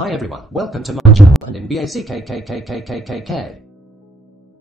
Hi everyone, welcome to my channel and in BACKKKKKKK.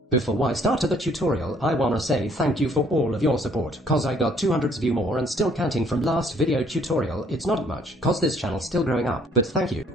Before I start the tutorial, I wanna say thank you for all of your support, cause I got 200 view more and still counting from last video tutorial, it's not much, cause this channel's still growing up, but thank you.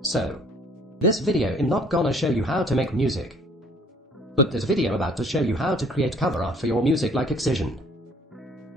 So, this video I'm not gonna show you how to make music. But this video about to show you how to create cover art for your music like Excision.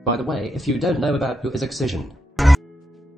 By the way, if you don't know about who is Excision,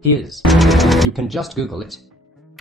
he is. You can just Google it.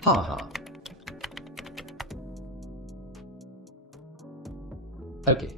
Haha. Ha. Okay.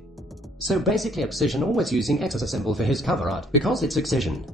So basically Excision always using X symbol for his cover art because it's Excision.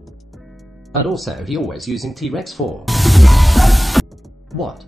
And also he always using T-Rex 4. What?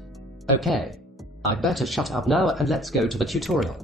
Okay. I better shut up now and let's go to the tutorial.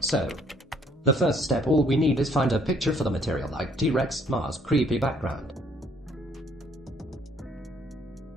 So, the first step all we need is find a picture for the material like T-Rex, Mars, creepy background.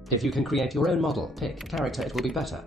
If you can create your own model, pick character it will be better.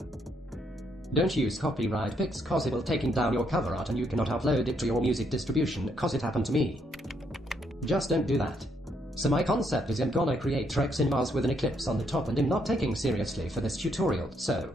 Don't use copyright pics cause it will taking down your cover art and you cannot upload it to your music distribution cause it happened to me. Just don't do that. So my concept is I'm gonna create T-Rex in Mars with an eclipse on the top and I'm not taking seriously for this tutorial, so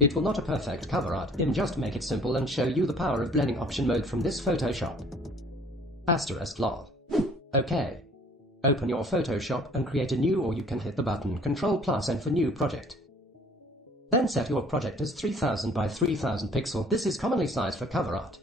it will not a perfect cover art, im just make it simple and show you the power of blending option mode from this Photoshop. Asterisk lol. Okay. Open your Photoshop and create a new or you can hit the button Ctrl plus N for new project. Then set your project as 3000 by 3000 pixel. This is commonly sized for cover art.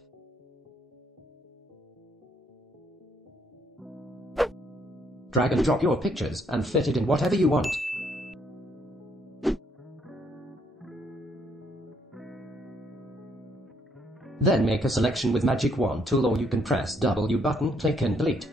Drag and drop your pictures and fit it in whatever you want. Then make a selection with magic wand tool or you can press W button, click and delete.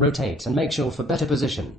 Rotate and make sure for better position.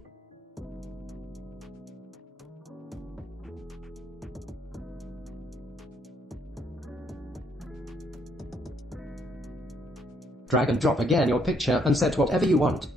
Drag and drop again your picture and set whatever you want.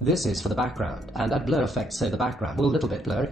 This is for the background, and add blur effect so the background will a little bit blurry.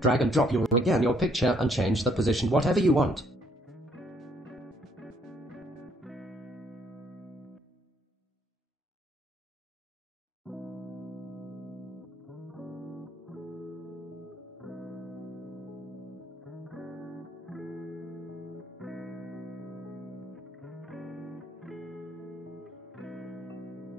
Drag and drop your again your picture and change the position whatever you want.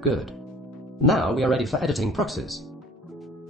Good. Now we are ready for editing proxies.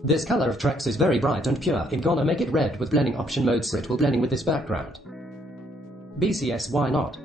This color of T-Rex is very bright and pure. I'm gonna make it red with blending option mode so it will blending with this background. BCS why not?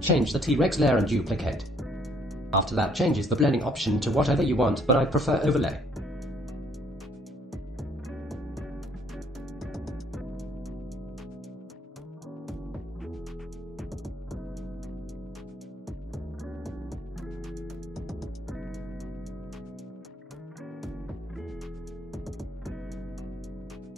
Change the T-Rex layer and duplicate. After that changes the blending option to whatever you want, but I prefer overlay.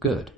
Good.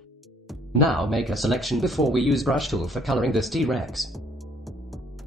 Now make a selection before we use brush tool for coloring this T-Rex.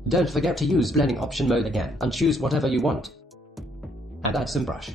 Don't forget to use blending option mode again and choose whatever you want. And add some brush.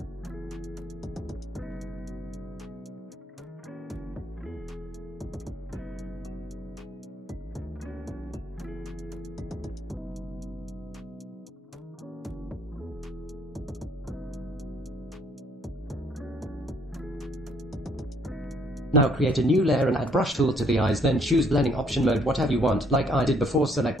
Now create a new layer and add brush tool to the eyes then choose blending option mode whatever you want like I did before select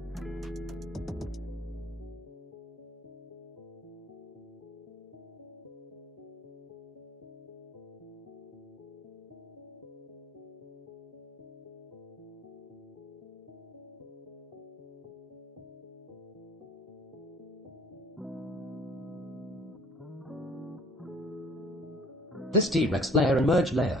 this T-Rex layer and merge layer.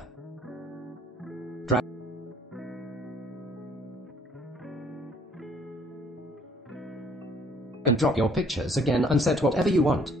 Drag and drop your pictures again and set whatever you want.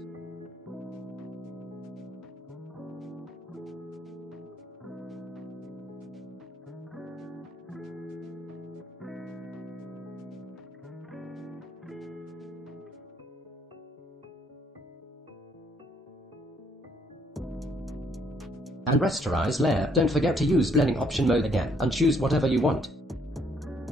Rasterize layer, don't forget to use blending option mode again and choose whatever you want.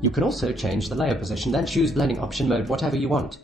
You can also change the layer position then choose blending option mode whatever you want.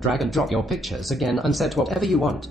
Drag and drop your pictures again and set whatever you want.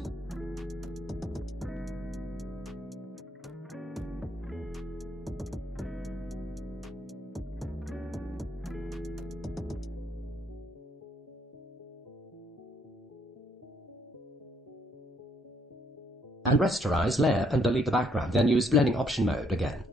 and rasterize layer and delete the background, then use blending option mode again.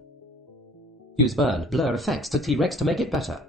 Use burn blur effects to T-Rex to make it better.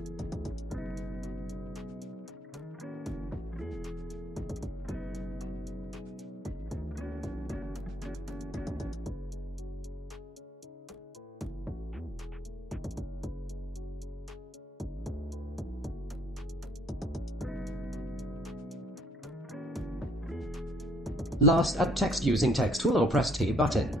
Last add text using text tool or press T button.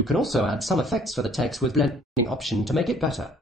You can also add some effects for the text with blending option to make it better.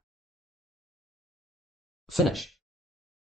Finish.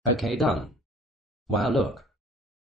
Okay, done. Wow, look.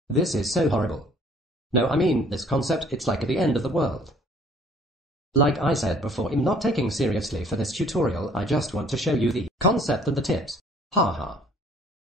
This is so horrible. No, I mean, this concept, it's like at the end of the world. Like I said before, I'm not taking seriously for this tutorial, I just want to show you the concept and the tips. Ha ha.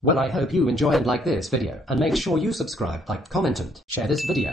Well, I hope you enjoy and like this video, and make sure you subscribe, like, comment and share this video.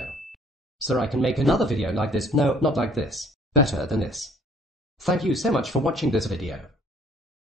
So I can make another video like this, no, not like this better than this. Thank you so much for watching this video.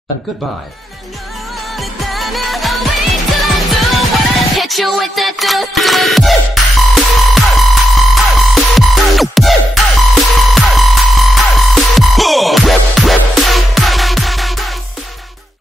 And goodbye.